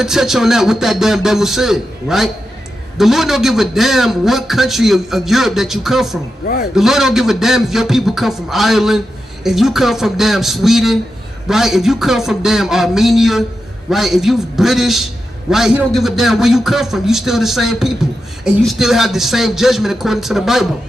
and, and I want to touch on that what that damn devil said, right? The Lord don't give a damn what country of, of Europe that you come from. Right. The Lord don't give a damn if your people come from Ireland, if you come from damn Sweden, right? If you come from damn Armenia, right? If you're British, right? He don't give a damn where you come from. You still the same people, and you still have the same judgment according to the Bible,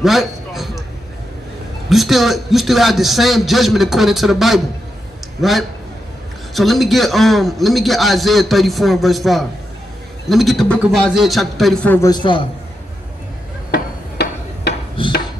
right? You still you still have the same judgment according to the Bible, right? So let me get um let me get Isaiah 34 and verse 5. Let me get the book of Isaiah chapter 34 verse 5.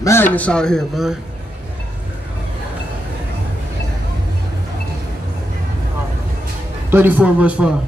Madness out here, man. Thirty-four verse five.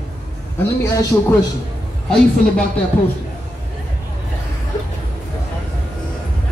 And let me ask you a question. How you feel about that poster?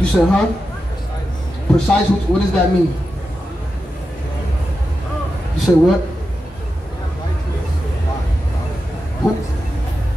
You said, huh? Precise. What does that mean? You said what? Who?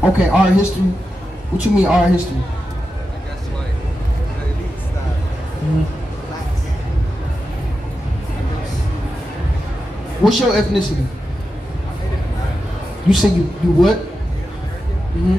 Okay, art history. What you mean art history? I guess like the elites that lack What's your ethnicity? You say you you what? hmm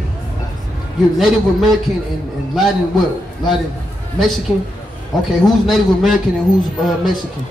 You're Native American and, and Latin what? Latin Mexican? Okay, who's Native American and who's uh, Mexican?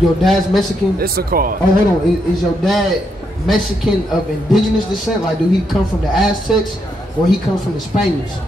Your dad's Mexican? It's a call. Oh, hold on. Is, is your dad Mexican of indigenous descent? Like, do he come from the Aztecs or he come from the Spaniards?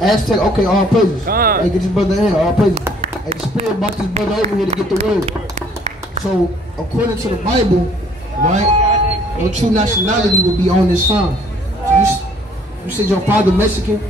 Aztec. Okay, all praises. Hey, get your brother in. All praises. Hey, the spirit brought this brother over here to get the word. So, according to the Bible, right, your true nationality will be on this sign. So you, you said your father Mexican.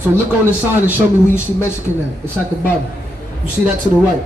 So look on this sign and show me where you see Mexican at. It's at the bottom. You see that to the right.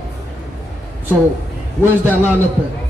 So where's that line up at?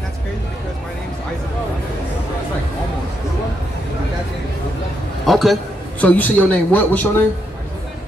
Okay. So you see your name what? What's your name?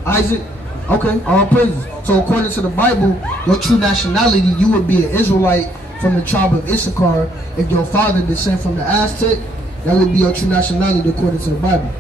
Isaac. Okay. All praises. So according to the Bible, your true nationality, you would be an Israelite from the tribe of Issachar. If your father descend from the Aztec, that would be your true nationality according to the Bible.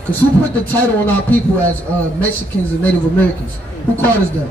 Because who put the title on our people as uh, Mexicans and Native Americans? Who called us that?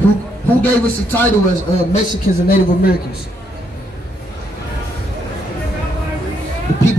Who, who gave us the title as uh, Mexicans and Native Americans?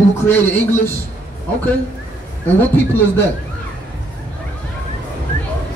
People who created English? Okay. And what people is that?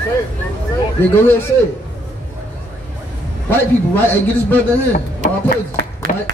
Say. Yeah, go ahead and say it. White people, right? Hey, get his brother in. All praises, right?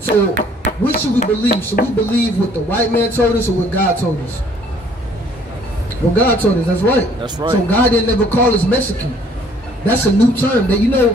So, what should we believe? Should we believe what the white man told us or what God told us? What God told us, that's right. That's right. So God didn't ever call us Mexican. That's a new term. That you know,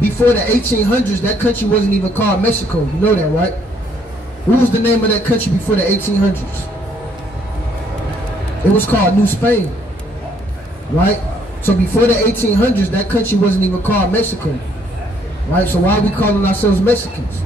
before the 1800s, that country wasn't even called Mexico. You know that, right? What was the name of that country before the 1800s? It was called New Spain, right? So before the 1800s, that country wasn't even called Mexico, right? So why are we calling ourselves Mexicans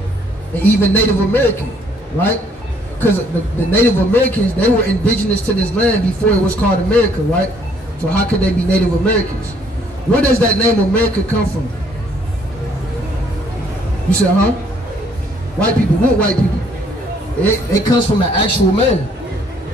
and even Native American, right? Because the, the Native Americans, they were indigenous to this land before it was called America, right? So how could they be Native Americans? Where does that name America come from? You said, huh? White people. What white people? It, it comes from an actual man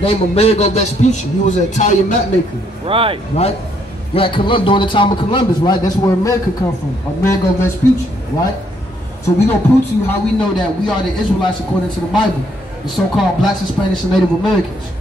named Amerigo Vespucci. He was an Italian map maker, Right. right? Yeah, Colum- during the time of Columbus, right? That's where America come from. Amerigo Vespucci, right? So we're gonna prove to you how we know that we are the Israelites according to the Bible, the so-called blacks, Hispanics, and Native Americans.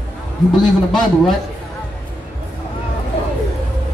You believe in the Bible, right?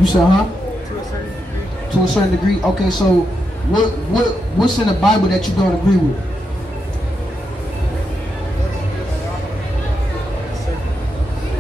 You said, huh? to a certain degree. To a certain degree. Okay, so what what what's in the Bible that you don't agree with?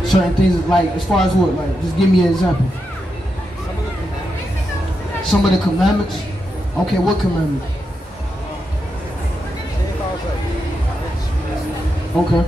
Certain things like as far as what? Like just give me an example. Some of the commandments. Okay, what commandment? Okay.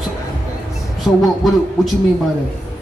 So, so what what what you mean by that?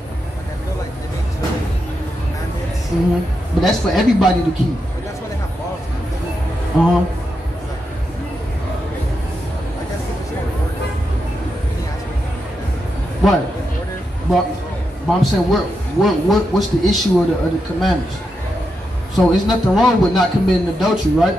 But that's for everybody to keep. But that's why they have laws. Uh huh. Order. But, but I'm saying what what what what's the issue of the of the commandments? So it's nothing wrong with not committing adultery, right?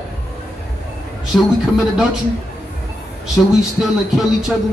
Should we commit adultery? Should we steal and kill each other?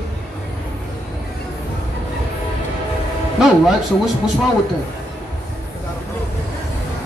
No, right? So what's what's wrong with that?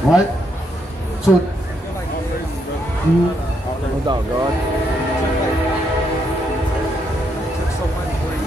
Right? So mm, No doubt, God. It took so much where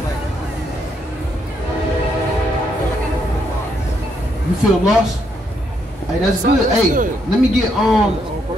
you feel lost? Hey, that's good. Hey, let me get um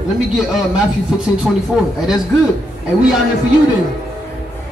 let me get uh Matthew 15, 24. Hey, that's good. Hey, we out here for you then.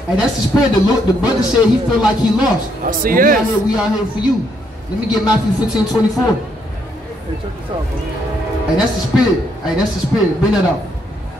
Hey, that's the spirit. The Lord, the brother said he feel like he lost. I see And we out yes. here, we out here for you. Let me get Matthew 15, 24. Hey, check this out, bro. Hey, that's the spirit. Hey, that's the spirit. Bring that up.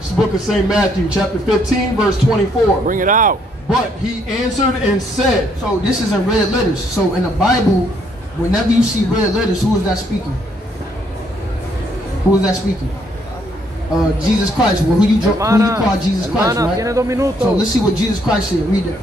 the book of St. Matthew, chapter 15, verse 24. Bring it out. But he answered and said, So this is in red letters. So in the Bible, whenever you see red letters, who is that speaking? Who is that speaking? Uh, Jesus Christ. Well, who you dro- who you call Jesus Christ, hermana, tiene dos right? So let's see what Jesus Christ said. Read that.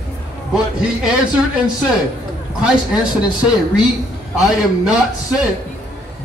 But he answered and said, Christ answered and said, "Read I am not sent,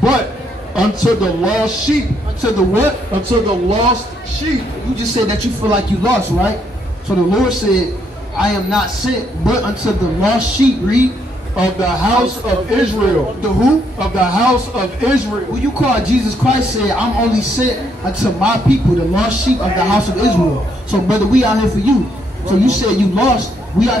but unto the lost sheep. to the what? Unto the lost sheep. You just said that you feel like you lost, right? So the Lord said, "I am not sent, but unto the lost sheep." Read Of the house of Israel. the who? Of the house of Israel. Who you call Jesus Christ said, I'm only sent unto my people, the lost sheep of the house of Israel. So, brother, we out here for you. So you said you lost. We out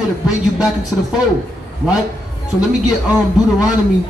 here to bring you back into the fold, right? So let me get um Deuteronomy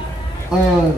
uh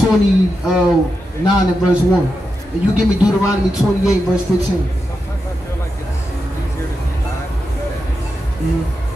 29 uh, and verse 1. And you give me Deuteronomy 28 verse 15. sometimes like it's easier to be bad than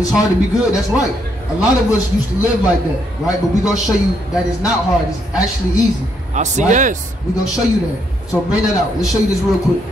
it's hard. To be good, that's right. A lot of us used to live like that, right? But we're gonna show you that it's not hard, it's actually easy. I see right? yes. We're gonna show you that. So bring that out. Let's show you this real quick.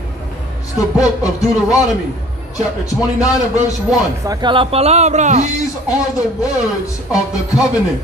It's the book of Deuteronomy, chapter 29 and verse 1. Saca la palabra. These are the words of the covenant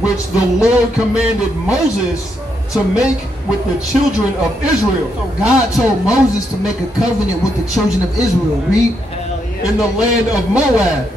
which the Lord commanded Moses to make with the children of Israel God told Moses to make a covenant with the children of Israel. Read. in the land of Moab,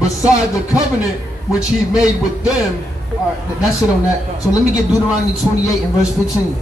beside the covenant which he made with them. All right, that's it on that. So let me get Deuteronomy 28 and verse 15.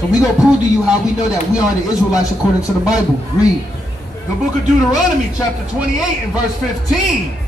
So we gonna prove to you how we know that we are the Israelites according to the Bible. Read. The book of Deuteronomy, chapter 28, and verse 15.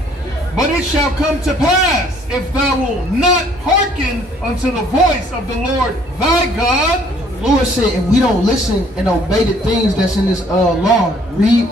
But it shall come to pass, if thou wilt not hearken unto the voice of the Lord thy God, The Lord said, if we don't listen and obey the things that's in this uh, law, read.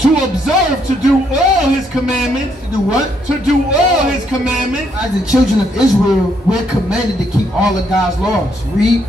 to observe to do all his commandments, To do what? to do all his commandments, As the children of Israel, we're commanded to keep all of God's laws. Read.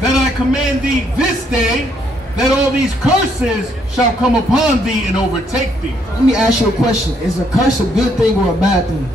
that I command thee this day, that all these curses shall come upon thee and overtake thee. Let me ask you a question. Is a curse a good thing or a bad thing?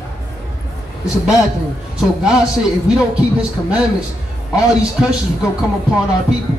It's a bad thing. So God said if we don't keep his commandments, all these curses will come upon our people.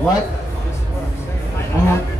Right? Like all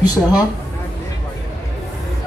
You said, huh?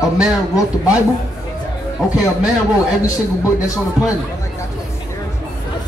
A man wrote the Bible? Okay, a man wrote every single book that's on the planet.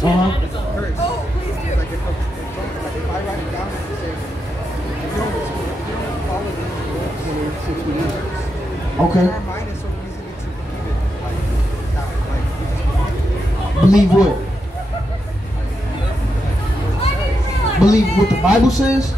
Uh-huh. Okay. Believe what? Believe what the Bible says?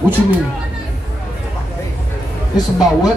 What you mean? It's about what?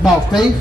About faith?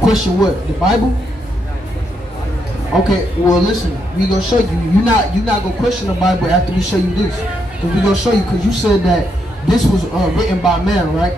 Question what? The Bible? Okay, well listen, we gonna show you. You not you not gonna question the Bible after we show you this. Cause we gonna show you because you said that this was uh, written by man, right?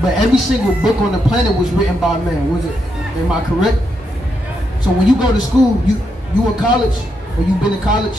But every single book on the planet was written by man. Was it? Am I correct? So when you go to school, you you in college or you been in college?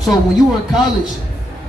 So when you were in college,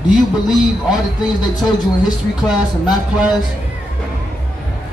do you believe all the things they told you in history class and math class?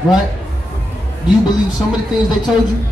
Right? Do you believe some of the things they told you?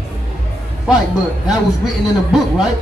Right, but that was written in a book, right?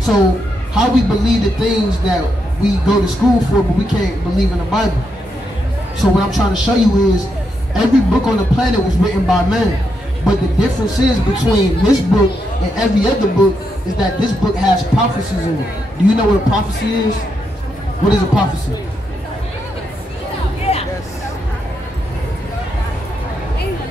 So how we believe the things that we go to school for, but we can't believe in the Bible. So what I'm trying to show you is every book on the planet was written by man. But the difference is between this book and every other book is that this book has prophecies in it. Do you know what a prophecy is? What is a prophecy?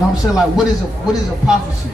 No, I'm saying like, what is a what is a prophecy?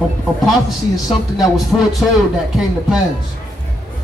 A, a prophecy is something that was foretold that came to pass.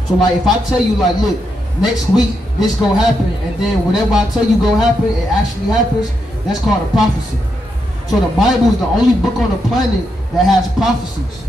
So like, if I tell you like, look, next week this gonna happen, and then whatever I tell you gonna happen, it actually happens. That's called a prophecy. So the Bible is the only book on the planet that has prophecies.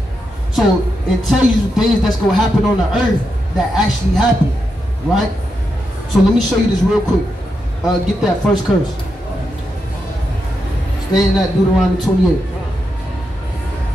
So it tells you things that's gonna happen on the earth that actually happen, right? So let me show you this real quick. Uh, get that first curse. Stay in that Deuteronomy 28.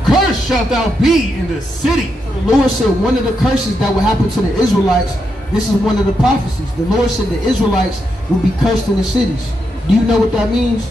Cursed shalt thou be in the city. The Lord said one of the curses that would happen to the Israelites, this is one of the prophecies. The Lord said the Israelites would be cursed in the cities. Do you know what that means?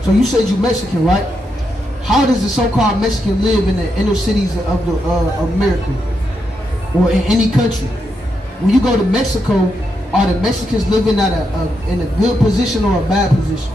So you said you Mexican, right? How does the so-called Mexican live in the inner cities of the uh, America or in any country? When you go to Mexico, are the Mexicans living at a, a in a good position or a bad position?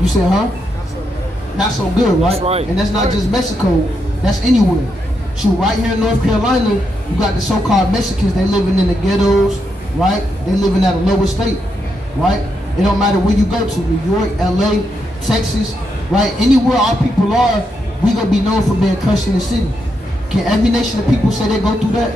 You said, huh? Not so good, right? That's right. And that's not just Mexico. That's anywhere. Shoot, right here in North Carolina, you got the so-called Mexicans. They living in the ghettos, right? They living at a lower state, right? It don't matter where you go to, New York, L.A., Texas, right? Anywhere our people are, we gonna be known for being cursed in the city. Can every nation of people say they go through that?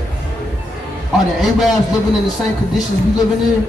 Are the Arabs living in the same conditions we living in?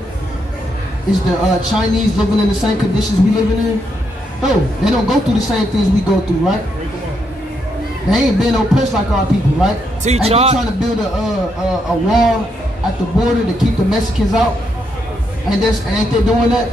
Is the uh, Chinese living in the same conditions we living in? No, they don't go through the same things we go through, right? They ain't been oppressed like our people, right? Teach Ain't trying to build a, uh, a a wall at the border to keep the Mexicans out? And that's ain't they doing that?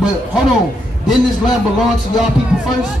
But hold on, didn't this land belong to y'all people first?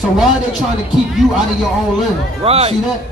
So why are they trying to keep you out of your own land? You Right. see that?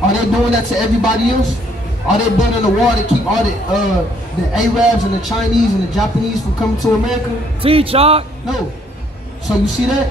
Are they doing that to everybody else? Are they building a wall to keep all the uh, the Arabs and the Chinese and the Japanese from coming to America? Teach up. No. So you see that?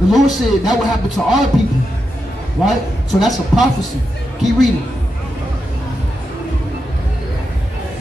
The Lord said that would happen to our people. Right? So that's a prophecy. Keep reading.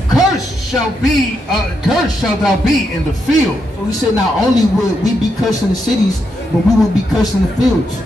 Cursed shall be, uh, cursed shalt thou be in the field. So he said not only would we be cursed in the cities, but we would be cursed in the fields.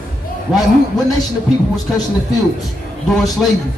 Right? Who, what nation of people was cursed in the fields during slavery?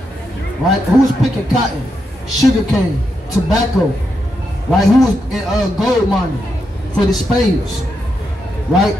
Right? Who was picking cotton, sugar cane, tobacco? Right? Who was uh, gold mining for the Spaniards? Right?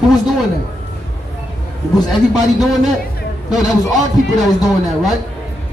Who was doing that? Was everybody doing that? No, that was our people that was doing that, right?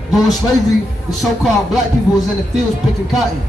During slavery, the so-called black people was in the fields picking cotton,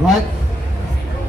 right?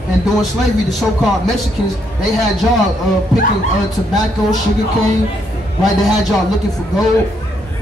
And during slavery, the so-called Mexicans, they had y'all uh, picking uh, tobacco, sugar cane, right? They had y'all looking for gold,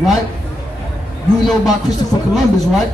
right? You know about Christopher Columbus, right?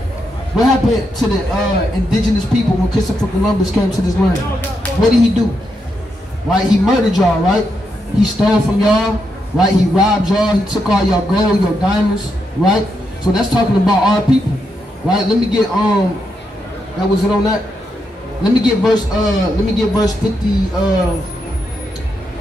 What happened to the uh, indigenous people when Christopher Columbus came to this land? What did he do? Right? He murdered y'all, right? He stole from y'all, right? He robbed y'all. He took all your gold, your diamonds, right? So that's talking about our people, right? Let me get um, that was it on that. Let me get verse uh, let me get verse fifty. Uh,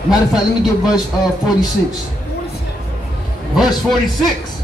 matter of fact, let me get verse uh 46. Verse 46.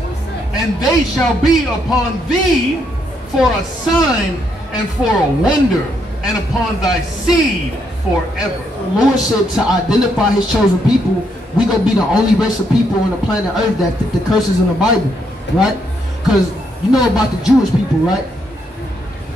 And they shall be upon thee for a sign and for a wonder, and upon thy seed forever. Lord said to identify his chosen people, we gonna be the only race of people on the planet Earth that fit the curses in the Bible, right? Because you know about the Jewish people, right?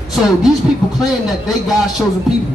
So these people claim that they God's chosen people.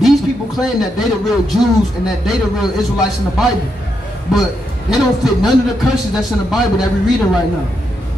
These people claim that they the real Jews and that they the real Israelites in the Bible. But they don't fit none of the curses that's in the Bible that we're reading right now.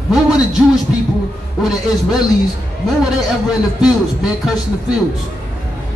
When were the Jewish people or the Israelis, when were they ever in the fields, cursed in the fields?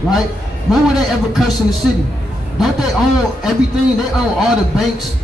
Right? When were they ever cursed in the city? Don't they own everything? They own all the banks,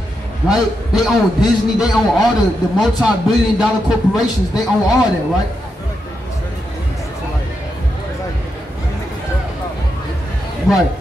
right? They own Disney, they own all the, the multi-billion dollar corporations. They own all that, right? Right.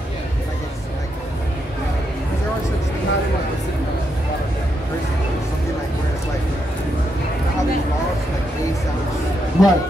Right.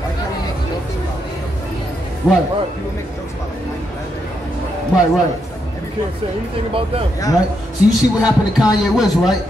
Why can't we make jokes about it? Right. People make jokes about like 9/11. Right, right. You can't say anything about them. Right? So you see what happened to Kanye West, right?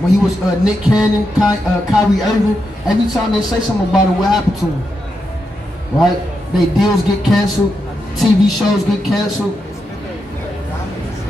When he was uh, Nick Cannon, Ky- uh, Kyrie Irving, every time they say something about it, what happened to him? Right? They deals get canceled, TV shows get canceled.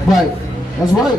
Right. That's right.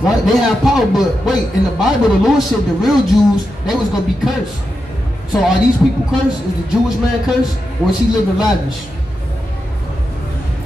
Right? They have power, but wait, in the Bible, the Lord said the real Jews, they was gonna be cursed. So are these people cursed? Is the Jewish man cursed? Or is he living lavish?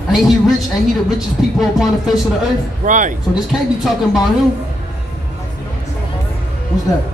Ain't he rich? Ain't he the richest people upon the face of the earth? Right. So this can't be talking about him. What's so hard? What's that?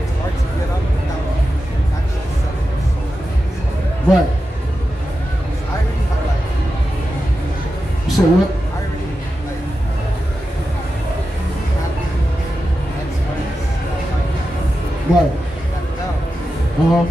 It's hard to get up without actually selling your soul. Right. So I already have like You said what? Right. Uh huh.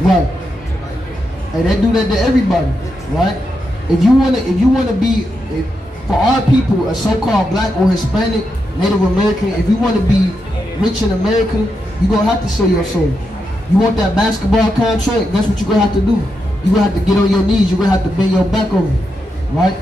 Right. Hey, they do that to everybody, right? If you wanna, if you wanna be, if, for our people, a so-called black or Hispanic, Native American, if you wanna be rich in America, you gonna have to sell your soul. You want that basketball contract? That's what you gonna have to do. You gonna have to get on your knees. You gonna have to bend your back over, right?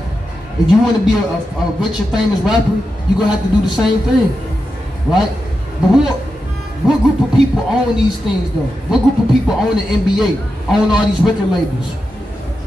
If you wanna be a, a, a rich and famous rapper, you gonna have to do the same thing, right? But who? What group of people own these things though? What group of people own the NBA? Own all these record labels?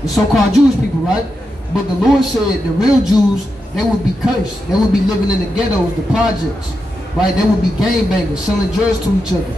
The so-called Jewish people, right? But the Lord said the real Jews, they would be cursed. They would be living in the ghettos, the projects, right? They would be gangbangers, selling drugs to each other,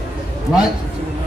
right?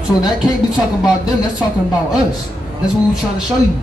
So that can't be talking about them. That's talking about us. That's what we're trying to show you.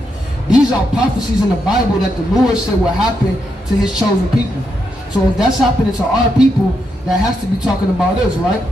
These are prophecies in the Bible that the Lord said will happen to His chosen people. So if that's happening to our people, that has to be talking about us, right?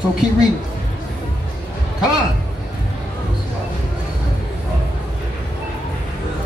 So keep reading. Khan.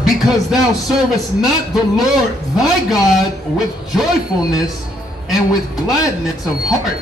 Because thou servest not the Lord thy God with joyfulness and with gladness of heart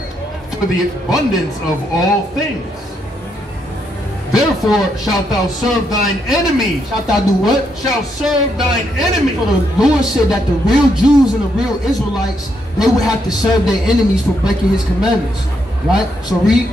for the abundance of all things. Therefore shalt thou serve thine enemy. Shalt thou do what? Shall serve thine enemy. For the Lord said that the real Jews and the real Israelites, they would have to serve their enemies for breaking his commandments. Right? So read.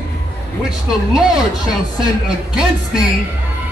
which the Lord shall send against thee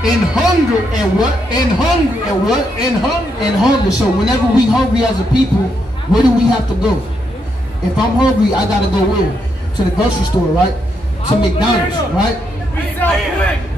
in hunger And what? in hunger And what? in hunger And hunger. So whenever we hungry as a people, where do we have to go? If I'm hungry, I gotta go where? To the grocery store, right? To McDonald's, right?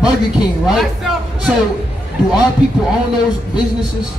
Burger King, right? So do our people own those businesses?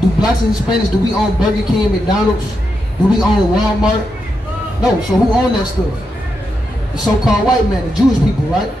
Do blacks and Hispanics, do we own Burger King, McDonald's? Do we own Walmart? No, so who own that stuff? The so-called white man, the Jewish people, right?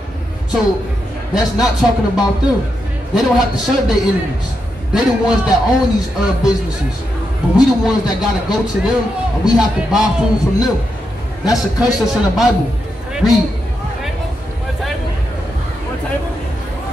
So that's not talking about them. They don't have to serve their enemies. They're the ones that own these uh, businesses. But we the ones that gotta go to them and we have to buy food from them. That's a curse that's in the Bible. Read.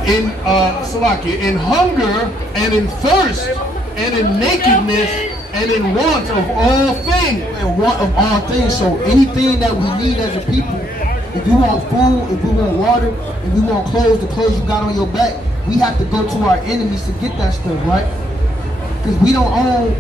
in uh Salakia, in hunger and in thirst and in nakedness and in want of all things and want of all things. So anything that we need as a people, if you want food, if we want water, if we want clothes, the clothes you got on your back, we have to go to our enemies to get that stuff, right? Because we don't own,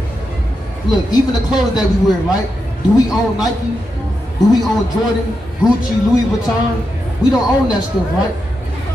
look, even the clothes that we wear, right? Do we own Nike? Do we own Jordan, Gucci, Louis Vuitton? We don't own that stuff, right?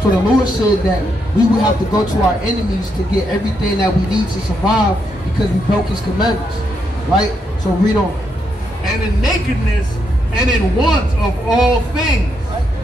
So the Lord said that we would have to go to our enemies to get everything that we need to survive because we broke his commandments, right? So read on. and in nakedness and in want of all things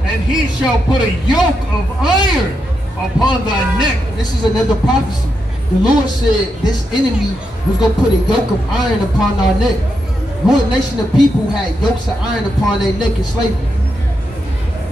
and he shall put a yoke of iron upon thy neck This is another prophecy. The Lord said this enemy was going to put a yoke of iron upon our neck. What nation of people had yokes of iron upon their neck in slavery?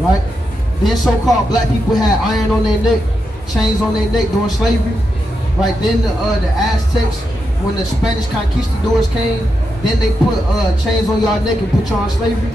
Right? Then so-called black people had iron on their neck, chains on their neck during slavery. Right? Then the, uh, the Aztecs, when the Spanish conquistadors came, then they put uh, chains on your neck and put you on slavery.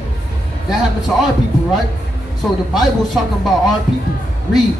That happened to our people, right? So the Bible's talking about our people. Read.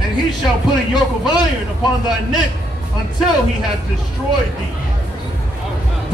and he shall put a yoke of iron upon thy neck until he hath destroyed thee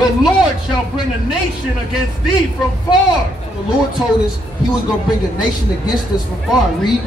the Lord shall bring a nation against thee from far The Lord told us he was going to bring a nation against us from far. Read.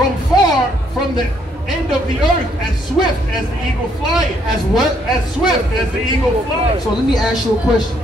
From far from the end of the earth as swift as the eagle flieth As what? as swift as the eagle flies So let me ask you a question.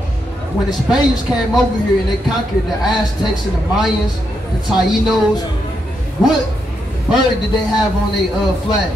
When the Spaniards came over here and they conquered the Aztecs and the Mayans, the Tainos, what bird did they have on their uh, flag?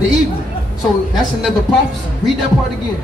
The eagle. So that's another prophecy. Read that part again.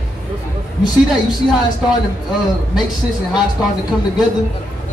You see that? You see how it's starting to uh, make sense and how it's starting to come together?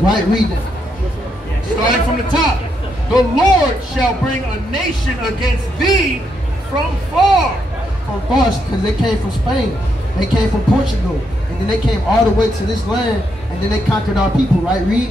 Right? Read that. starting from the top the Lord shall bring a nation against thee from far From far, because they came from Spain. They came from Portugal. And then they came all the way to this land and then they conquered our people, right? Read.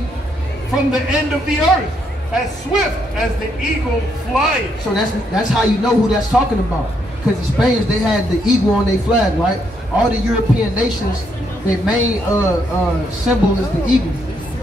from the end of the earth as swift as the eagle flies. So that's that's how you know who that's talking about. Because the Spaniards they had the eagle on their flag, right? All the European nations, their main uh, uh, symbol is the eagle,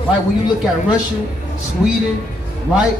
right? When you look at Russia, Sweden, right?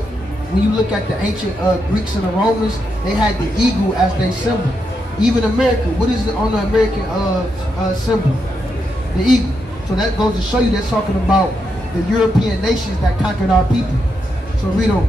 When you look at the ancient uh, Greeks and the Romans, they had the eagle as their symbol. Even America, what is it on the American uh, uh, symbol? The eagle. So that goes to show you that's talking about the European nations that conquered our people. So read on.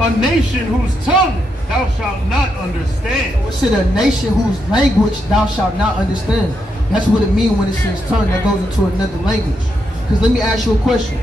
A nation whose tongue thou shalt not understand. It said a nation whose language thou shalt not understand. That's what it means when it says tongue that goes into another language. Because let me ask you a question.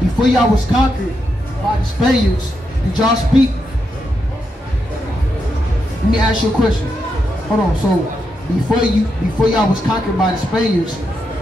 Before y'all was conquered by the Spaniards, did y'all speak? Let me ask you a question. Hold on. So before you before y'all was conquered by the Spaniards,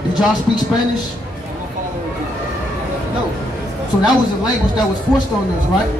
did y'all speak Spanish? No. So that was a language that was forced on us, right?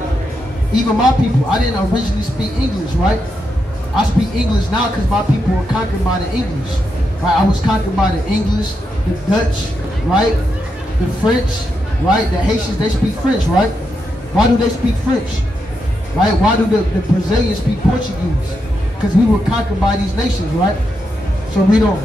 Even my people, I didn't originally speak English, right? I speak English now because my people were conquered by the English. Right? I was conquered by the English, the Dutch, right? The French, right? The Haitians, they speak French, right? Why do they speak French? Right? Why do the, the Brazilians speak Portuguese? Because we were conquered by these nations, right? So read on.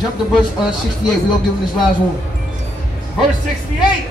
Jump to verse uh, 68. We're going to give them this last one. Verse 68.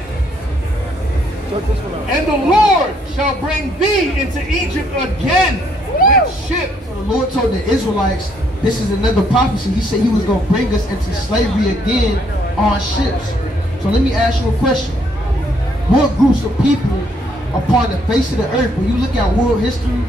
Check this one out. And the Lord shall bring thee into Egypt again with ships. So the Lord told the Israelites, this is another prophecy. He said he was going to bring us into slavery again on ships. So let me ask you a question. What groups of people upon the face of the earth, when you look at world history,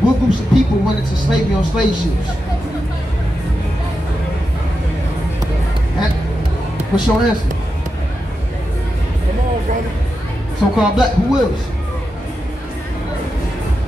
what groups of people went into slavery on slave ships? What's your answer? Come on, brother. So-called black. Who else?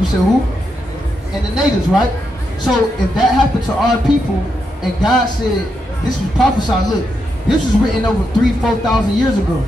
You said who? And the natives, right? So if that happened to our people, and God said this was prophesied, look, this was written over three, four thousand years ago.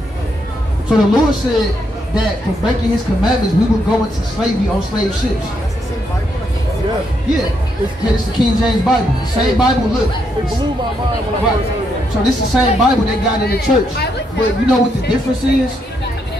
So the Lord said that for breaking His commandments, we would go into slavery on slave ships. That's the same Bible. Yeah. Yeah, it's, yeah, it's the King James Bible. The same Bible. Look, It blew my mind when I heard Right. So this is the same Bible they got in the church. But you know what the difference is?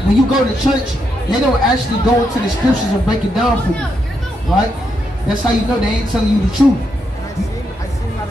When you go to church, they don't actually go into the scriptures and break it down for you. Right? That's how you know they ain't telling you the truth. And I seen, I seen how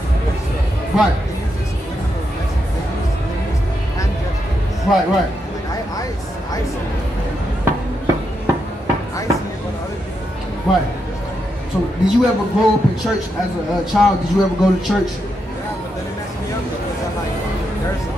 Right. So did you ever grow up in church as a, a child? Did you ever go to church? Yeah, but then it messed me up because I'm like, there's.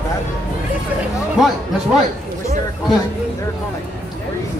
Right, that's right. Which they're called they're called crazy.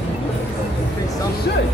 They some shit.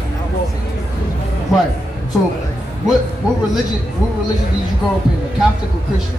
Right. So what what religion what religion did you grow up in? Catholic or Christian?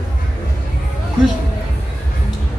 Christian.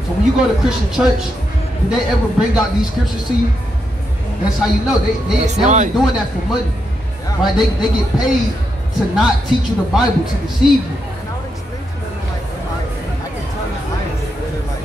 So when you go to Christian church, did they ever bring out these scriptures to you? That's how you know. They they, they only doing that for money. Right? They they get paid to not teach you the Bible, to deceive you. And I would explain to them like, I, I can tell in where they're like,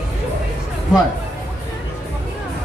Right.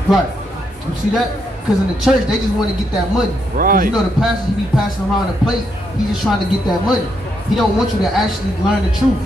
Right. You see that? Because in the church, they just want to get that money. Right. You know, the pastor, he be passing around a plate. He just trying to get that money. He don't want you to actually learn the truth.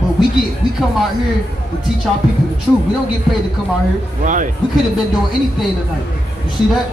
But we get, we come out here to teach our people the truth. We don't get paid to come out here. Right. We could have been doing anything tonight. You see that?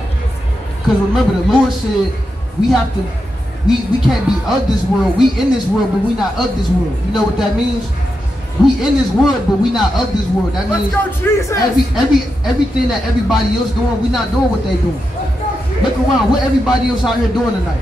Because remember, the Lord said we have to, we, we can't be of this world. We in this world, but we not of this world. You know what that means? We in this world, but we not of this world. That means Jesus! every every everything that everybody else doing, we not doing what they doing. Look around, what everybody else out here doing tonight?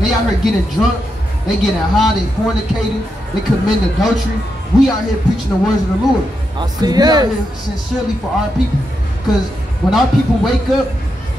They out here getting drunk, they getting high, they fornicating, they committing adultery. We out here preaching the words of the Lord. I see we out here sincerely for our people. Because when our people wake up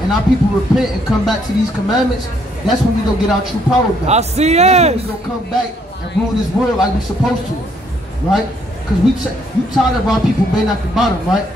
and our people repent and come back to these commandments, that's when we gonna get our true power back. I see That's it. when we gonna come back and rule this world like we supposed to, right? Because we you tired of our people being at the bottom, right?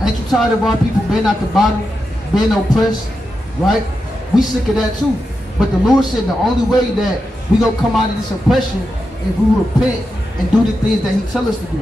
Ain't you tired of our people being at the bottom, being oppressed, right? We sick of that too. But the Lord said the only way that we gonna come out of this oppression if we repent and do the things that He tell us to do,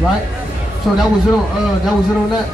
right? So that was it on. Uh, that was it on that.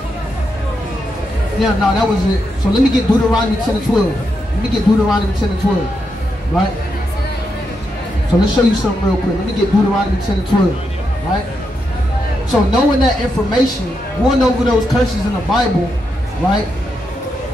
Yeah, no, that was it. So let me get Deuteronomy 10 and 12. Let me get Deuteronomy 10 and 12, right? So let's show you something real quick. Let me get Deuteronomy 10 and 12, right? So knowing that information, going over those curses in the Bible, right?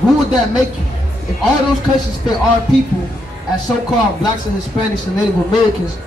Who would that make you? If all those curses fit our people as so-called blacks and Hispanics and Native Americans,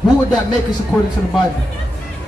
who would that make us according to the Bible?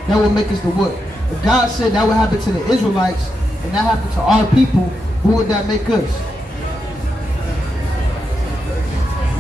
That would make us the what? If God said that would happen to the Israelites and that happened to our people, who would that make us?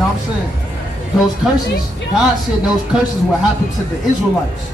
Know what I'm saying? Those curses, God said those curses will happen to the Israelites.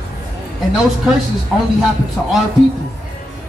And those curses only happen to our people.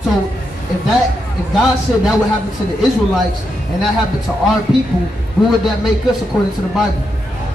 So if that if God said that would happen to the Israelites and that happened to our people, who would that make us according to the Bible?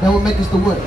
That would make us the what?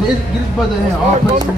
Get his, get his brother here. All praise the.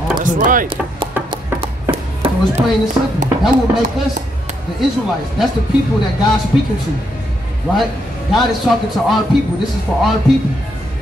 All That's right. So it's plain and simple. That would make us the Israelites. That's the people that God's speaking to. Right? God is talking to our people. This is for our people.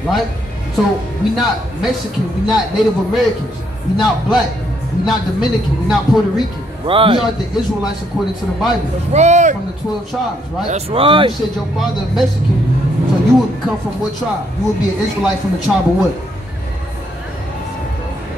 Right? So we not Mexican, we not Native Americans, we not black, we not Dominican, we not Puerto Rican. Right. We are the Israelites according to the Bible. That's right. From the 12 tribes, right? That's So right. you said your father is Mexican, so you would come from what tribe? You would be an Israelite from the tribe of what?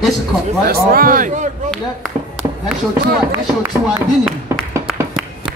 Issachar, right? That's All right. that? That's your true. That's your true identity.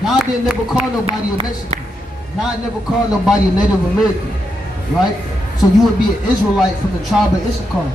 God didn't never call nobody a Mexican. God never called nobody a Native American, right? So you would be an Israelite from the tribe of Issachar.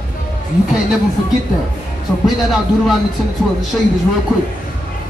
So you can't never forget that. So bring that out, Deuteronomy 10 and 12. Let's show you this real quick.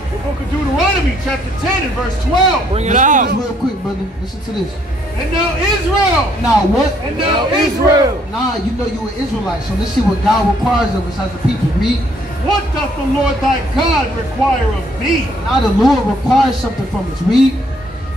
The book of Deuteronomy, chapter 10 and verse 12. Bring it Let's out. do this real quick, brother. Listen to this. And now Israel, Now what? and now Israel, Nah, you know you an Israelite. So let's see what God requires of us as a people. Read. what doth the Lord thy God require of thee? Now the Lord requires something from us. Read.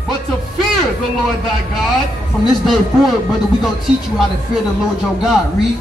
But to fear the Lord thy God, From this day forward, brother, we gonna teach you how to fear the Lord your God. Read.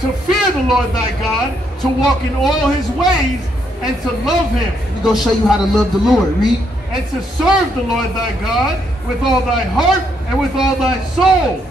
to fear the Lord thy God, to walk in all his ways, and to love him, We gonna show you how to love the Lord. Read. and to serve the Lord thy God with all thy heart and with all thy soul,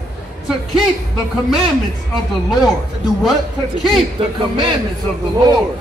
to keep the commandments of the Lord. Do what? to keep the commandments of the Lord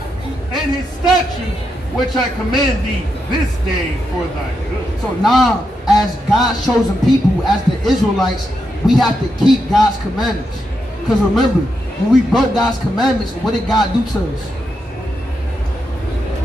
and his statutes which I command thee this day for thy good. So now, as God's chosen people, as the Israelites, we have to keep God's commandments. Because remember, when we broke God's commandments, what did God do to us?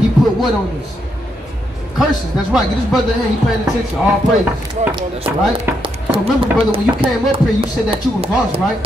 He put what on us? Curses. That's right. Get this brother in. He paying attention. All praises. That's right. So remember, brother, when you came up here, you said that you was lost, right?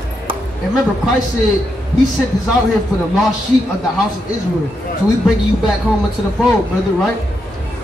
And remember, Christ said he sent us out here for the lost sheep of the house of Israel. So we bringing you back home into the fold, brother, right?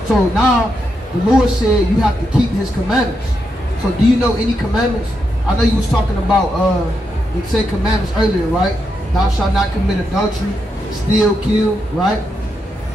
So now the Lord said you have to keep his commandments. So do you know any commandments? I know you was talking about uh the Ten Commandments earlier, right? Thou shalt not commit adultery, steal, kill, right?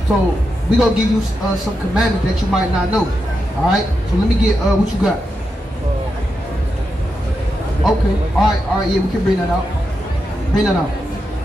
So we gonna give you uh, some commandments that you might not know. All right. So let me get uh, what you got. Okay. All right. All right. Yeah, we can bring that out. Bring that out.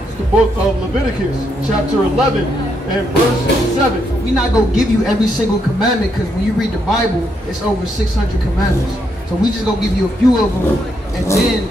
It's the book of Leviticus, chapter 11 and verse 7. We not gonna give you every single commandment because when you read the Bible, it's over 600 commandments. So we just gonna give you a few of them, and then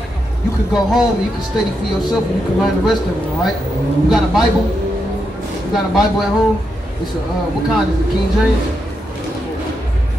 you can go home and you can study for yourself and you can learn the rest of them. All right. You got a Bible? You got a Bible at home? It's a uh, what kind is it? King James?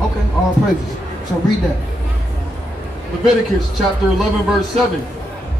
Okay. All praises. So read that. Leviticus, chapter 11, verse 7.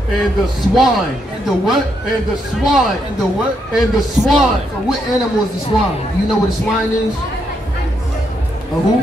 And the swine, And the what? and the swine, And the what? and the swine. So what animal is the swine? Do you know what a swine is? A who?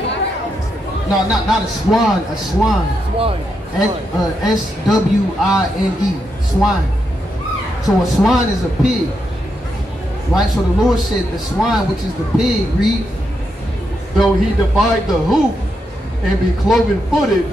No, not not a swan, a swine. Swine. S uh, S W I N E, swine. So a swine is a pig, right? So the Lord said the swine, which is the pig, read, Though he divide the hoof and be cloven footed,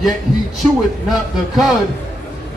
yet he cheweth not the cud,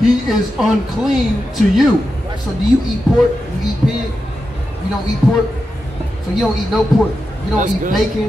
he is unclean to you. So do you eat pork? You eat pig? You don't eat pork? So you don't eat no pork. You don't That's eat good. bacon.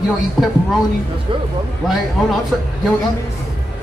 You don't eat pepperoni. That's good, brother. Right? Hold on. I'm try- you don't eat.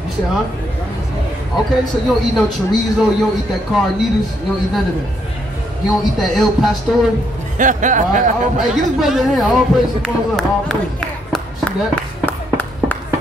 You said, huh? Okay, so you don't eat no chorizo. You don't eat that carnitas. You don't eat none of that. You don't eat that El Pastor. All right, all praise. Get his brother here. All praise the Lord. All praise. See that?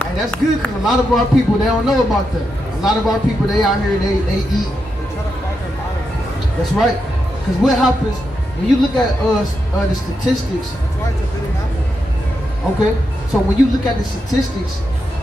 And that's good because a lot of our people they don't know about that. A lot of our people they out here they they eat. They try to fight their violence. That's right. Because what happens when you look at us, uh the statistics That's why it's a bitter apple. Okay, so when you look at the statistics,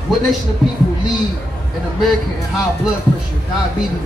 what nation of people lead in America in high blood pressure, diabetes?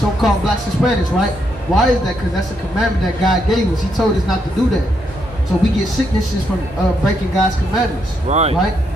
So-called blacks and Spanish, right? Why is that? Because that's a commandment that God gave us. He told us not to do that. So we get sicknesses from uh, breaking God's commandments. Right. Right?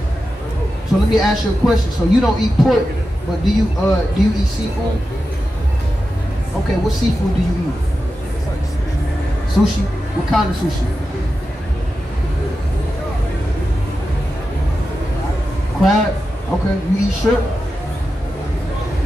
So let me ask you a question. So you don't eat pork, but do you uh do you eat seafood? Okay, what seafood do you eat? Sushi? What kind of sushi? Crab? Okay. You eat shrimp?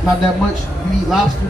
Not that much. You eat lobster?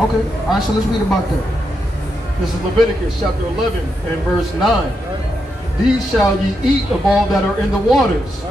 Okay. All right. So let's read about that. This is Leviticus chapter 11 and verse 9. These shall ye eat of all that are in the waters.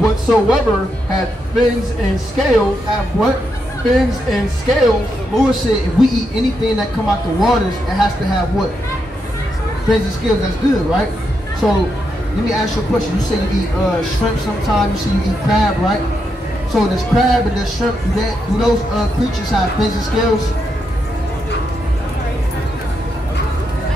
Whatsoever had fins and scales, Have what? fins and scales, Lord said if we eat anything that come out the waters, it has to have what? Fins and scales. That's good, right? So let me ask you a question. You say you eat uh, shrimp sometimes. You say you eat crab, right? So does crab and does shrimp do that? Do those uh, creatures have fins and scales?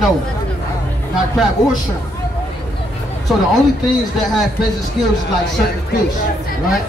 No, not crab or shrimp. So the only things that have fins and scales is like certain fish, right?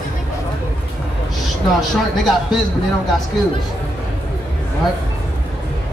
No, shark, they got fins, but they don't got scales. Right?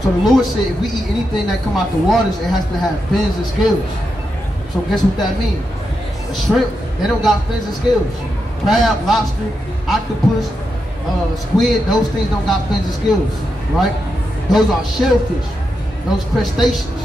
So the Lord said if we eat anything that come out the waters, it has to have fins and scales. So guess what that means? A shrimp, they don't got fins and scales. Crab, lobster, octopus, uh, squid, those things don't got fins and scales. Right? Those are shellfish. Those crustaceans.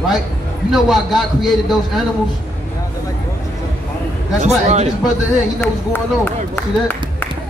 Right? You know why God created those animals? Yeah, they're like roaches at the bottom. That's, That's right. right. Get his brother here. He knows what's going on. See that?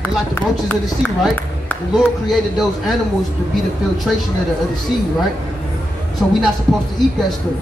They're like the roaches of the sea, right? The Lord created those animals to be the filtration of the, of the sea, right? So we're not supposed to eat that stuff.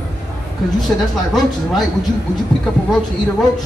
Cause you said that's like roaches, right? Would you would you pick up a roach and eat a roach?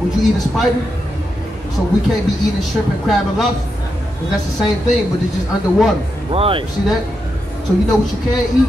Would you eat a spider? So we can't be eating shrimp and crab and lobster. 'Cause that's the same thing, but it's just underwater. Right. See that? So you know what you can't eat?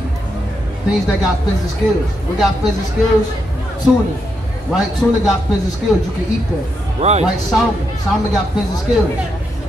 Things that got fins and scales. We got fins and scales? Tuna. Right? Tuna got fins and scales. You can eat that. Right. Right? Salmon. Salmon got fins and scales.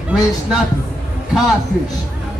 Red snapper. Codfish.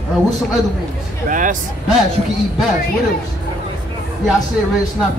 Uh, what's some other ones? Bass. Bass. You can eat bass. What else? Yeah, I said red snapper.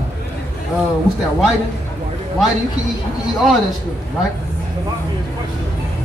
Uh, what's that? Whiting? Whiting. You can eat. You can eat all that stuff. Right?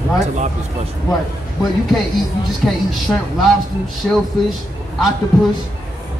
Right? Tilapia's question. Right. But you can't eat, you just can't eat shrimp, lobster, shellfish, octopus,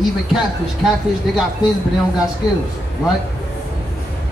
even catfish. Catfish, they got fins, but they don't got scales, right?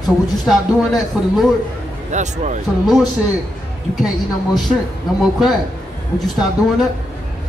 So would you stop doing that for the Lord? That's right. So the Lord said, you can't eat no more shrimp, no more crab. Would you stop doing that?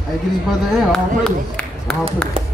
Hey, get his brother in, all praise. All praise.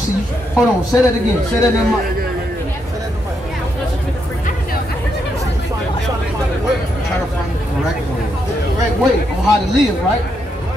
See, hold on, say that again. Say that in my, trying to find the correct word. right way on how to live, right?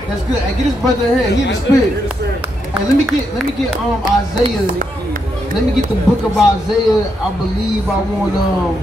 That's good. Hey, get his brother here. He in the spirit. Hey, let me get let me get um Isaiah. Let me get the book of Isaiah. I believe I want um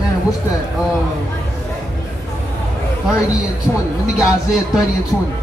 man, what's that? Uh 30 and 20. Let me get Isaiah 30 and 20.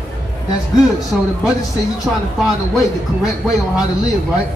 That's good. So the brother said he trying to find a way, the correct way on how to live, right?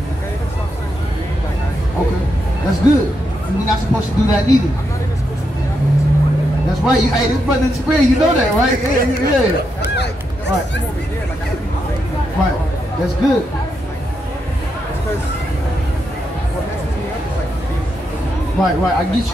Okay. That's good. We're not supposed to do that neither. That's right. You, hey, this brother in spirit, you know that, right? Yeah, yeah. Right. Right. That's good. Right, right. I get you.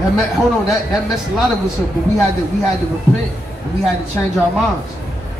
That hold on, that, that messed a lot of us up, but we had to we had to repent we had to change our minds.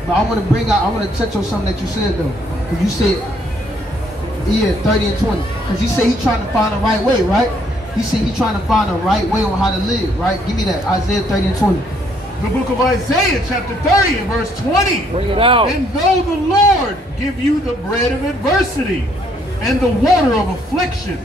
But I want to bring out, I want to touch on something that you said though, because you said, yeah, 30 and 20, because you said he trying to find the right way, right? He said he trying to find the right way on how to live, right? Give me that Isaiah 30 and 20. The book of Isaiah, chapter 30, and verse 20. Bring it out. And though the Lord give you the bread of adversity and the water of affliction,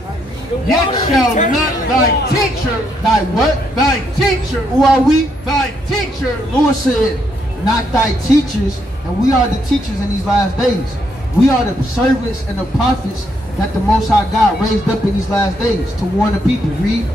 yet shall not thy teacher, Thy what? thy teacher, Who are we? thy teacher, Lord said, not thy teachers, and we are the teachers in these last days. We are the servants and the prophets that the Most High God raised up in these last days to warn the people. Read.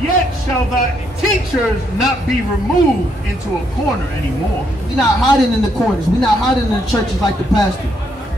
yet shall thy teachers not be removed into a corner anymore. We're not hiding in the corners. We're not hiding in the churches like the pastor,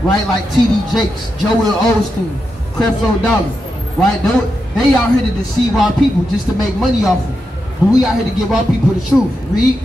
right? Like T.D. Jakes, Joel Osteen, Creflo Dollar, right? They, they out here to deceive our people just to make money off them. But we out here to give our people the truth. Read.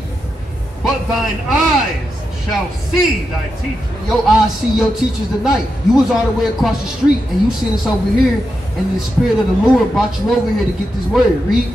But thine eyes shall see thy teachers. your eyes see your teachers tonight. You was all the way across the street and you seen us over here and the spirit of the Lord brought you over here to get this word. Read.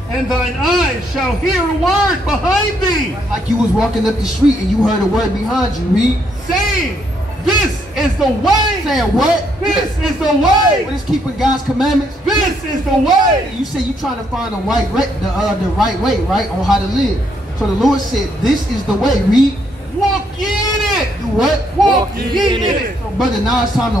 And thine eyes shall hear a word behind thee, Like you was walking up the street and you heard a word behind you. Read. saying, This is the way. Saying what? This is the What way. is keeping God's commandments? This is the way. You say you trying to find the right, right the uh, the right way, right, on how to live. So the Lord said, "This is the way." Read. Walk in it. Do what? Walk ye in it. So, brother, now it's time to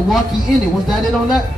walk ye in it. Was that it on that?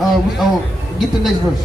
Uh, we, oh, get the next verse.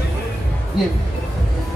Yeah.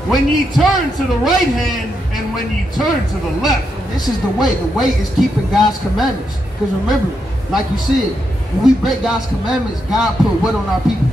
When ye turn to the right hand, and when ye turn to the left. This is the way. The way is keeping God's commandments. Because remember, like you said, when we break God's commandments, God put what on our people?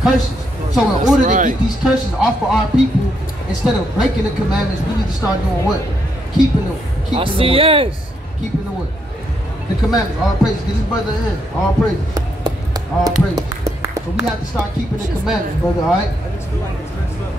Curses. So in That's order to right. get these curses off of our people, instead of breaking the commandments, we need to start doing what? Keeping them. Keeping I the see what? yes. Keeping the what? The commandments. All praises. Get this brother in. All praises. All praises. So we have to start keeping the commandments, brother. All right. I just feel like it's messed up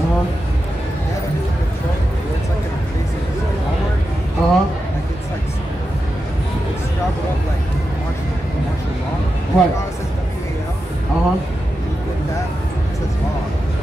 Uh they have a new control where it's like in a basic homework. huh. Uh huh. Like it's like it's up like martial martial law. Right. Law says WAL. Uh huh.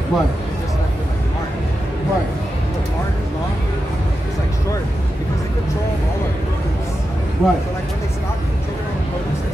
Right. Just like with Martin. Right. Martin's law is like short because they control all our produce. Right. So like when they stop controlling all the produce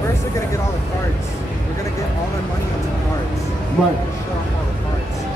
first they're gonna get all the cards. We're gonna get all their money onto the cards. Right. They're shut the.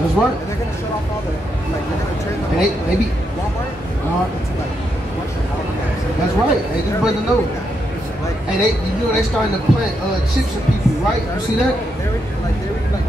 That's right. And they're gonna shut off all the like they're gonna turn them And they, off, they be, Walmart uh, into like That's right. Hey, this brother know. Like Hey, they, you know they starting to plant uh, chips in people, right? You see that? they were like they were like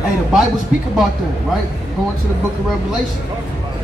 Hey, the Bible speak about that, right? Going to the book of Revelation,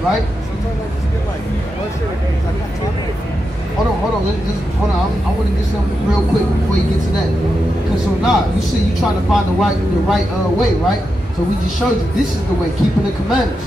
right? Sometimes I just get like frustrated because I'm not talking to Hold on, hold on, let's, hold on. I'm, I want to get something real quick before you get to that. Cause so now you see you trying to find the right, the right uh, way, right? So we just showed you this is the way, keeping the commandments.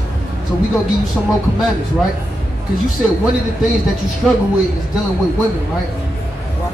So we gonna give you some more commandments, right? Cause you said one of the things that you struggle with is dealing with women, right? Well,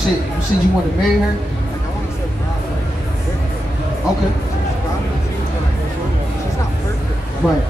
said you said you want to marry her. Like, I want to serve God. Like, with her. Okay. She's God and she's, like, she's not perfect. Right.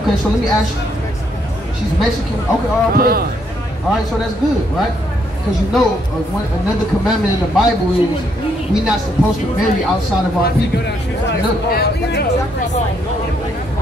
Okay. So let me ask you. She's Mexican too. She's Mexican. Okay, all right. All right, so that's good, right? Because you know, uh, one, another commandment in the Bible is we're not supposed to marry outside of our people. No.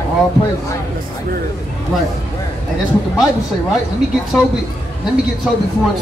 All praises. Right. And that's what the Bible say, right? Let me get Toby. Let me get Toby 4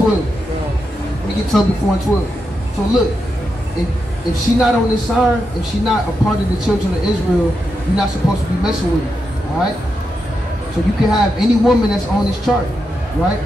12. Me get 4 and 12. So look, if if she not on this sign, if she not a part of the children of Israel, you're not supposed to be messing with her. All right. So you can have any woman that's on this chart, right?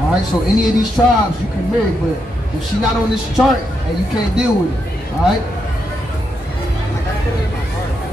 All right. So any of these tribes you can marry, but if she not on this chart, and you can't deal with it, all right?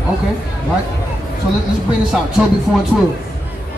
Okay, right. So let, let's bring this out. Toby four and twelve.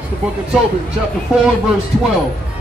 It's the book of Tobit, chapter 4, verse 12.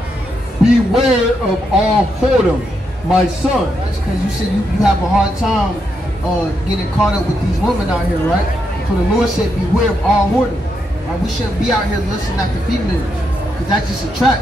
Beware of all whoredom, my son. That's because you said you, you have a hard time uh, getting caught up with these women out here, right? So the Lord said, beware of all whoredom. Right? We shouldn't be out here listening at the females, because that's just a trap,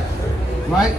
right?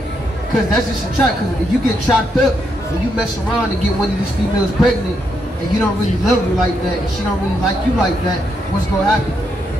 Because that's just a trap. Because if you get trapped up and you mess around and get one of these females pregnant, and you don't really love her like that, and she don't really like you like that, what's gonna happen?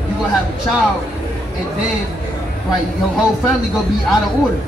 You're gonna have a child, and then, right, your whole family gonna be out of order.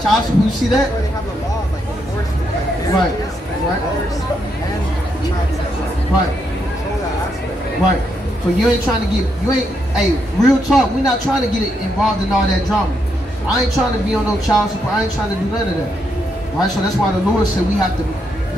Child support, you see that? Where they have the law of like divorce, like Right, right. divorce, and child sex. Right. Control that aspect. Right. So you ain't trying to get you ain't hey, real talk, we not trying to get it involved in all that drama. I ain't trying to be on no child support, I ain't trying to do none of that. Right? So that's why the Lord said we have to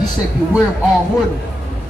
he said beware of all whoredom.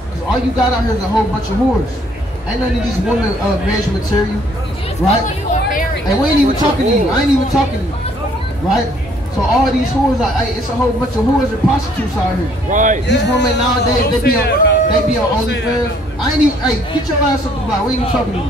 Because all you got out here is a whole bunch of whores. Ain't none of these women uh marriage material. Right? And we ain't even talking to you. I ain't even talking to you. Right? So all these whores are it's a whole bunch of whores and prostitutes out here. Right. These women nowadays, they be on, they be on OnlyFans. I ain't even, hey, get your ass up the block. We ain't even talking to you.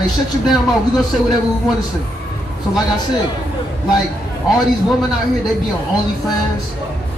Hey, shut your damn mouth. We gonna say whatever we want to say. So like I said, like all these women out here, they be on OnlyFans.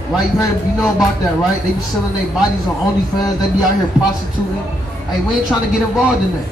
Right? You heard, you know about that, right? They be selling their bodies on OnlyFans. They be out here prostituting. Hey, we ain't trying to get involved in that.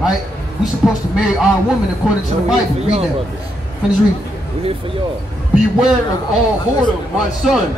Right? We supposed to marry our woman according to the Bible. Read that. Finish reading. We're here for y'all. Beware of all whoredom, my son.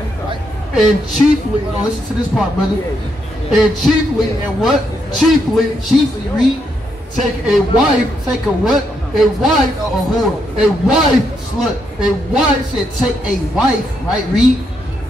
And chiefly, Oh, listen to this part, brother. and chiefly And what? chiefly Chiefly read. take a wife Take a what? a wife A whore. a wife Slut. a wife said take a wife, right? Read.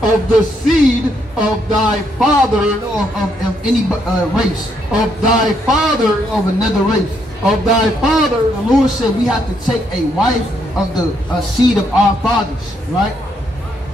of the seed of thy father Of, of, of any uh, race. of thy father Of another race. Of thy father The Lord said we have to take a wife of the uh, seed of our fathers, right?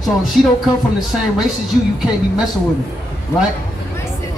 So if she don't come from the same race as you, you can't be messing with her, right? Am I sinning?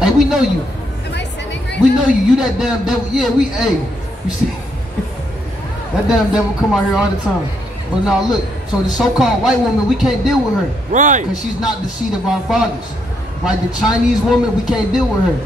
Hey, we know you. Am I sinning right We now? know you. You that damn devil. Yeah, we. Hey, you see, that damn devil come out here all the time. But now look. So the so-called white woman, we can't deal with her. Right. Because she's not the seed of our fathers. Right? The Chinese woman, we can't deal with her.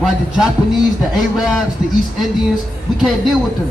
Right? The Japanese, the Arabs, the East Indians, we can't deal with them.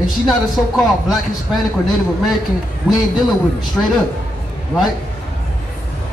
If she's not a so-called black, Hispanic, or Native American, we ain't dealing with her. Straight up. Right?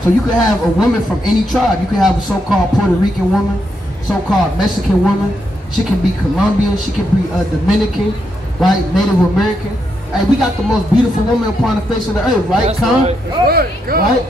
So you could have a woman from any tribe. You could have a so-called Puerto Rican woman, so-called Mexican woman. She can be Colombian. She can be a Dominican, right? Native American. Hey, we got the most beautiful woman upon the face of the earth, right, That's Con? right. Right. Right?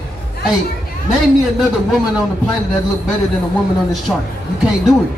Hey, name me another woman on the planet that look better than a woman on this chart. You can't do it.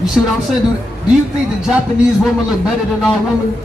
You see what I'm saying? Do, do you think the Japanese woman look better than our woman?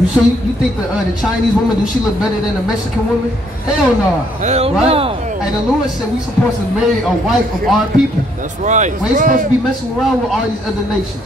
You see, you think the uh, the Chinese woman do she look better than the Mexican woman? Hell no. Hell right? no. Hey, the Lord said we supposed to marry a wife of our people. That's right. We ain't supposed to be messing around with all these other nations.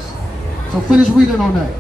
So finish reading on that.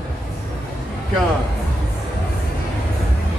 God.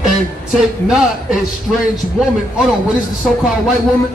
And take not a strange woman, Hold on, what is the so-called white woman?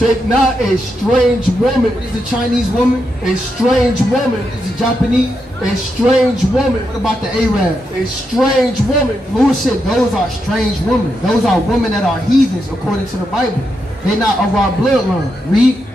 Take not a strange woman, is the Chinese woman? a strange woman, What is the Japanese? a strange woman, What about the Arab? a strange woman, Lord said those are strange women. Those are women that are heathens according to the Bible. They're not of our bloodline. Read.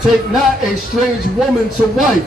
take not a strange woman to wife,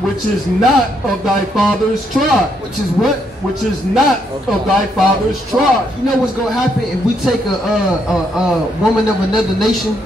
which is not of thy father's tribe, Which is what? Which is not of thy father's tribe. You know what's gonna happen if we take a, a, a, a woman of another nation?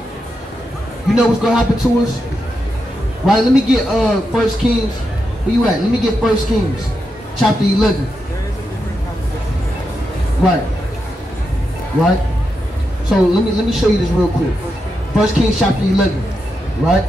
You know what's gonna happen to us? Right. Let me get uh First Kings. Where you at? Let me get First Kings, chapter eleven. Right. Right. So let me let me show you this real quick. First Kings chapter eleven. Right.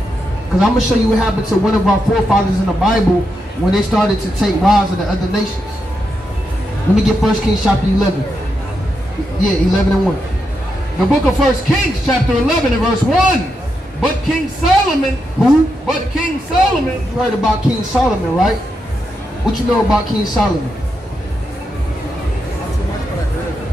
Because I'm gonna show you what happened to one of our forefathers in the Bible when they started to take wives of the other nations. Let me get First Kings chapter 11. Yeah, 11 and 1. The book of First Kings, chapter 11 and verse 1. But King Solomon, Who? but King Solomon You heard about King Solomon, right? What you know about King Solomon?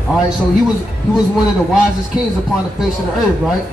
All right, so he was he was one of the wisest kings upon the face of the earth, right?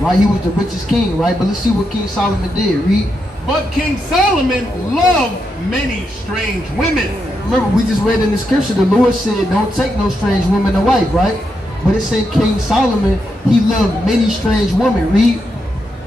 Right, he was the richest king, right? But let's see what King Solomon did. Read. But King Solomon loved many strange women. Remember, we just read in the scripture, the Lord said, "Don't take no strange woman to wife," right? But it said King Solomon, he loved many strange women. Read.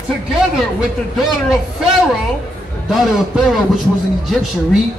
Together with the daughter of Pharaoh, Daughter of Pharaoh, which was an Egyptian. Read.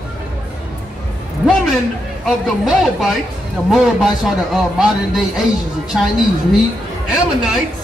woman of the Moabites, The Moabites are the uh, modern day Asians, the Chinese. Read. Ammonites,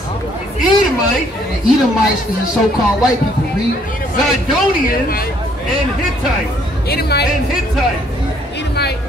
Edomites, The Edomites is the so-called white people. Read. Zidonians, and Hittites, and Edomite, Hittites Edomite,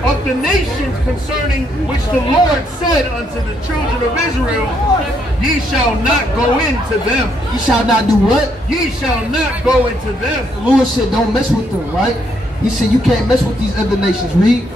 of the nations concerning which the Lord said unto the children of Israel, Ye shall not go into them. Ye shall not do what? Ye shall not go into them. The Lord said, don't mess with them, right? He said, you can't mess with these other nations. Read.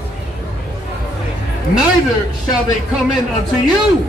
Neither shall they come in unto you,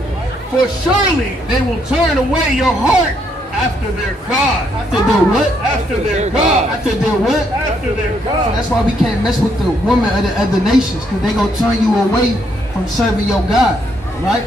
for surely they will turn away your heart after their God. After their what? After their God. After their what? After their God. That's why we can't mess with the women of the other nations, because they gonna turn you away from serving your God, right?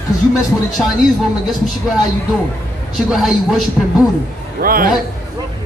Because you mess with a Chinese woman, guess what she gonna have you doing? She gonna have you worshiping Buddha, Right. right?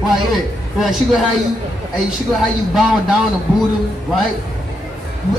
Right here, yeah. She gonna have you, hey, she gonna have you bowing down to Buddha, right?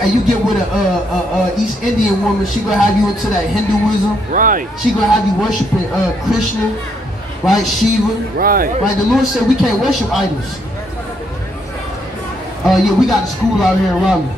And you get with a, uh, a, a East Indian woman, she gonna have you into that Hinduism. Right. She gonna have you worshiping uh, Krishna, right? Shiva, Right. Right, the Lord said we can't worship idols. Uh, yeah, we got a school out here in Raleigh,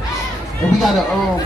and we got a um,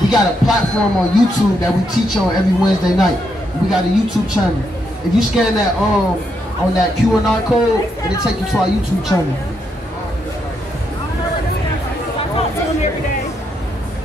we got a platform on YouTube that we teach on every Wednesday night. We got a YouTube channel. If you scan that um on that QR code, it'll take you to our YouTube channel.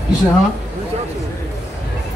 You said, huh?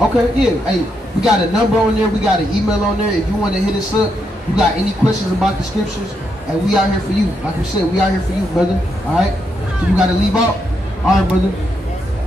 Okay, yeah. Hey, we got a number on there. We got an email on there. If you want to hit us up, You got any questions about the scriptures? And we out here for you. Like we said, we out here for you, brother. All right. So you got to leave out. All right, brother.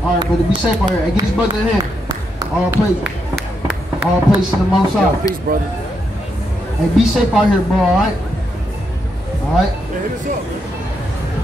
All right, brother. Be safe out here. And get this brother in here. All praise. All praise to the Most High. Peace, brother. Hey, be safe out here, bro. All right. All right. Yeah, hit us up.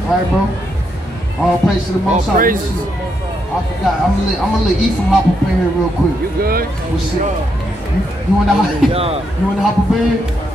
All right, bro. All praise to the Most High. I forgot. I'm gonna let I'm gonna let Ephraim hop up in here real quick. You good? What's it? You, you want to hop? You want to hop up in? here?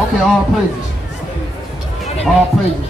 Okay, all praises. All praises.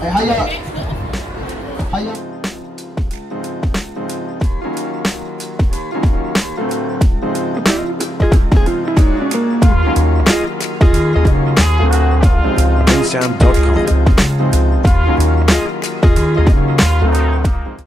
Hey, how y'all? How y'all?